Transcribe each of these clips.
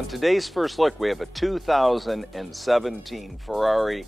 On today's first look, we have a 2017 Ferrari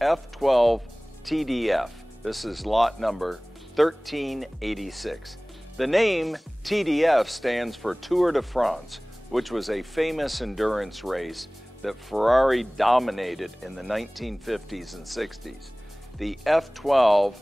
F12 TDF. This is lot number 1386. The name TDF stands for Tour de France, which was a famous endurance race that Ferrari dominated in the 1950s and 60s. The F12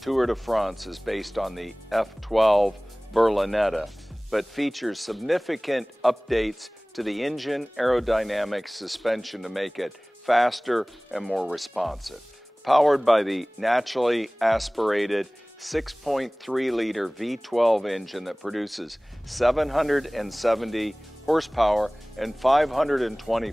Tour de France is based on the F12 Berlinetta, but features significant updates to the engine, aerodynamics, suspension to make it faster and more responsive. Powered by the naturally aspirated 6.3 liter V12 engine that produces 770 horsepower and 520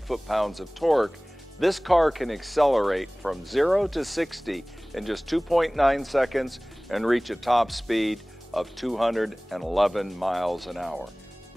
foot-pounds of torque, this car can accelerate from 0 to 60 in just 2.9 seconds and reach a top speed of 211 miles an hour.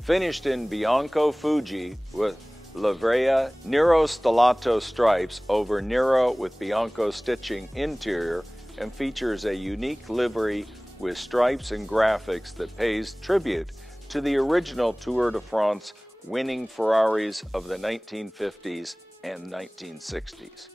Finished in Bianco Fuji with Livrea Nero Stellato stripes over Nero with Bianco stitching interior and features a unique livery with stripes and graphics that pays tribute to the original Tour de France winning Ferraris of the 1950s and 1960s.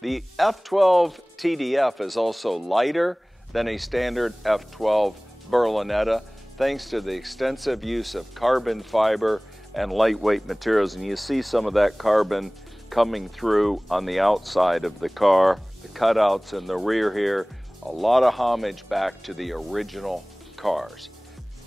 The F12 TDF is also lighter than a standard F12 Berlinetta thanks to the extensive use of carbon fiber and lightweight materials. And you see some of that carbon coming through on the outside of the car, the cutouts in the rear here, a lot of homage back to the original cars.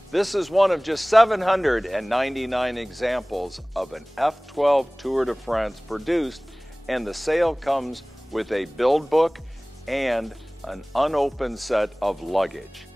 This is one of just 799 examples of an F12 Tour de France produced and the sale comes with a build book and an unopened set of luggage.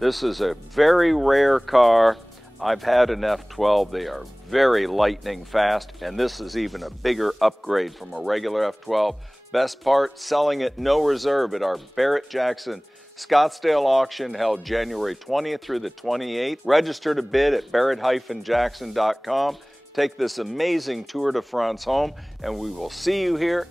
This is a very rare car. I've had an F12. They are very lightning fast, and this is even a bigger upgrade from a regular F12. Best part, selling at no reserve at our Barrett Jackson Scottsdale auction held January 20th through the 28th. Register to bid at barrett-jackson.com. Take this amazing Tour de France home, and we will see you here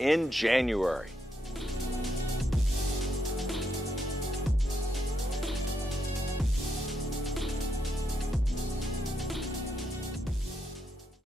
in January.